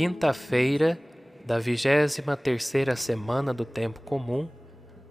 Quinta-feira da vigésima terceira semana do tempo comum,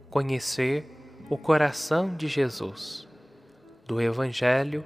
conhecer o coração de Jesus. Do Evangelho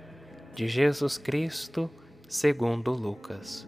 de Jesus Cristo, segundo Lucas.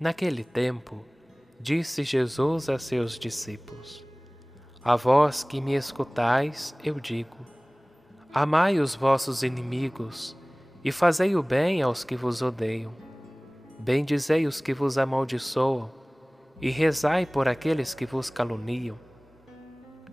Naquele tempo, disse Jesus a seus discípulos: A vós que me escutais, eu digo: Amai os vossos inimigos e fazei o bem aos que vos odeiam. Bendizei os que vos amaldiçoam e rezai por aqueles que vos caluniam.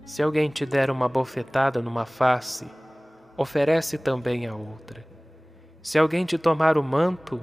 Se alguém te der uma bofetada numa face, oferece também a outra. Se alguém te tomar o manto,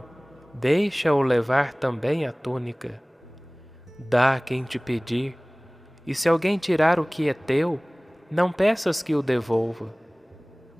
deixa-o levar também a túnica. Dá a quem te pedir, e se alguém tirar o que é teu, não peças que o devolva.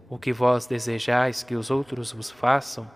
O que vós desejais que os outros vos façam,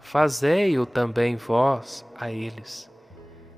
fazei-o também vós a eles.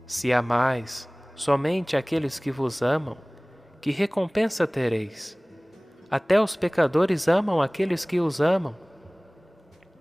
Se amais somente aqueles que vos amam, que recompensa tereis? Até os pecadores amam aqueles que os amam.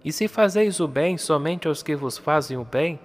E se fazeis o bem somente aos que vos fazem o bem,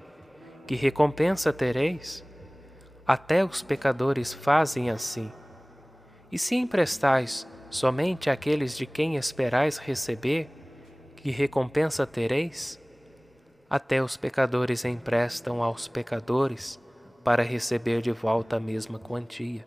que recompensa tereis? Até os pecadores fazem assim. E se emprestais somente àqueles de quem esperais receber, que recompensa tereis? Até os pecadores emprestam aos pecadores para receber de volta a mesma quantia.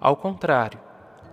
Ao contrário,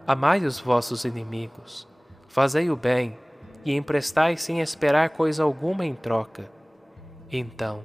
amai os vossos inimigos, fazei o bem e emprestai sem esperar coisa alguma em troca. Então,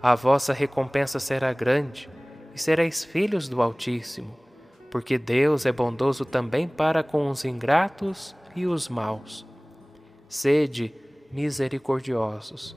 a vossa recompensa será grande e sereis filhos do Altíssimo, porque Deus é bondoso também para com os ingratos e os maus. Sede misericordiosos,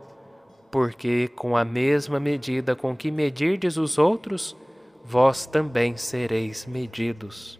porque com a mesma medida com que medirdes os outros, vós também sereis medidos.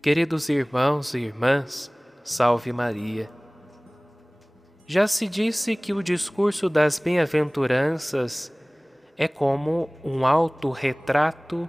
Queridos irmãos e irmãs, salve Maria. Já se disse que o discurso das bem-aventuranças é como um autorretrato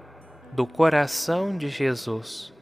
do coração de Jesus.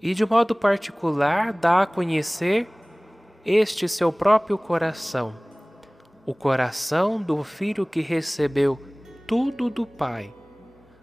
E de modo particular dá a conhecer este seu próprio coração, o coração do filho que recebeu tudo do Pai,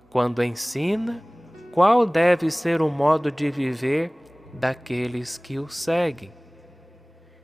quando ensina qual deve ser o modo de viver daqueles que o seguem.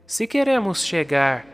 Se queremos chegar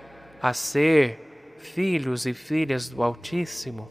a ser filhos e filhas do Altíssimo,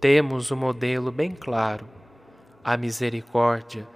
temos o um modelo bem claro: a misericórdia,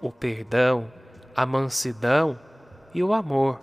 o perdão, a mansidão e o amor,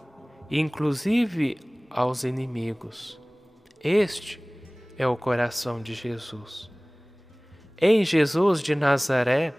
inclusive aos inimigos. Este é o coração de Jesus. Em Jesus de Nazaré,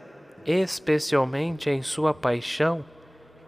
especialmente em sua paixão,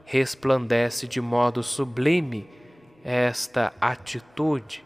resplandece de modo sublime esta atitude,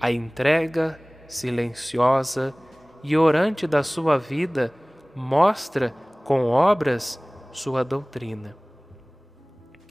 a entrega silenciosa e orante da sua vida mostra com obras sua doutrina.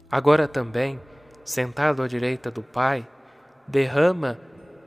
Agora também, sentado à direita do Pai, derrama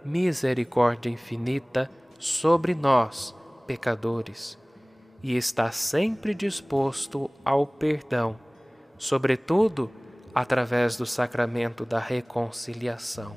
misericórdia infinita sobre nós, pecadores, e está sempre disposto ao perdão sobretudo através do sacramento da reconciliação.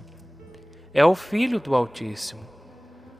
É o Filho do Altíssimo.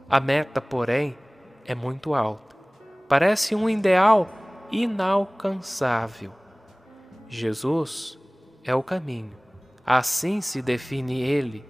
A meta, porém, é muito alta. Parece um ideal inalcançável. Jesus é o caminho. Assim se define ele.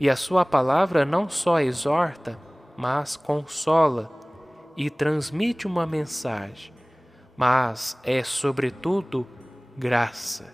E a sua palavra não só exorta, mas consola e transmite uma mensagem, mas é, sobretudo, graça.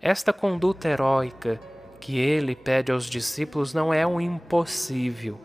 Esta conduta heróica que ele pede aos discípulos não é um impossível.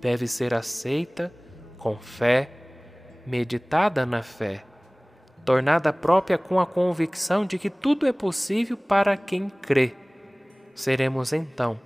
Deve ser aceita com fé, meditada na fé, tornada própria com a convicção de que tudo é possível para quem crê. Seremos então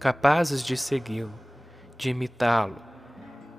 capazes de segui-lo, de imitá-lo,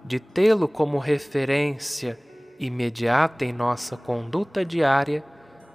de tê-lo como referência imediata em nossa conduta diária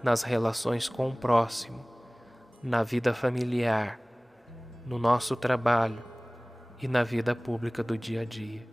nas relações com o próximo, na vida familiar, no nosso trabalho e na vida pública do dia a dia.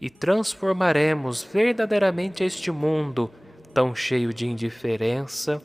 E transformaremos verdadeiramente este mundo tão cheio de indiferença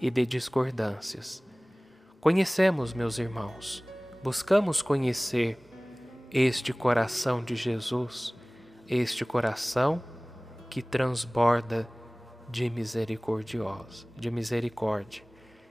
e de discordâncias. Conhecemos, meus irmãos, buscamos conhecer este coração de Jesus, este coração que transborda de de misericórdia.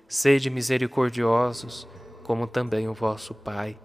Sede misericordiosos, como também o vosso Pai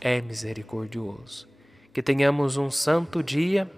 é misericordioso. Que tenhamos um santo dia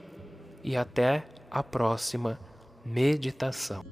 e até a próxima meditação.